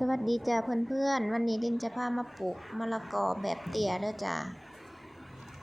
สวัสดีจ้าเพื่อนๆ วันนี้ลินจะพามาปลูกมะละกอแบบเตี่ยเด้อจ้า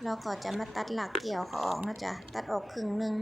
เราก็จะมาตัดหลักเกี่ยวเขาออกนะจ้ะตัดออกครึ่งหนึ่ง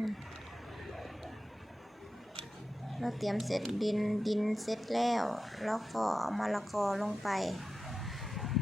เราเตรียมเสร็จดินดินเสร็จแล้ว แล้วก็เอามะละกอลงไป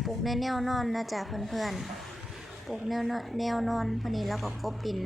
ปลูกในแนวนอนนะจ้ะเพื่อนๆ ปลูกแนวนอนแนวนอนพอนี้แล้วก็กบดิน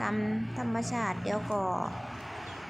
ตามธรรมชาติเดี๋ยวก็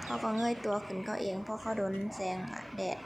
เขาก็เงยตัวขึ้นเขาเองเพราะเขาโดนแสงแดด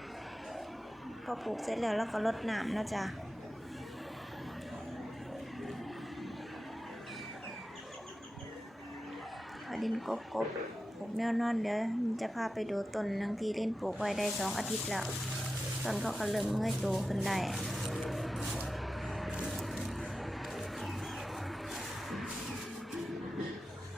พอปลูกเสร็จแล้วเราก็รดน้ำนะจ๊ะดินกบกบปลูกแนวนอนเดี๋ยวจะพาไปดูต้นทั้งที่เล่นปลูกไว้ได้สองอาทิตย์แล้วต้นก็เริ่มเงยโตขึ้นได้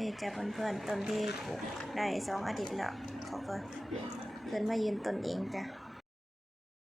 นี่จะเพื่อนๆต้นที่ปลูกได้สองอาทิตย์แล้วเขาก็ขึ้นมายืนต้นเองจ้ะ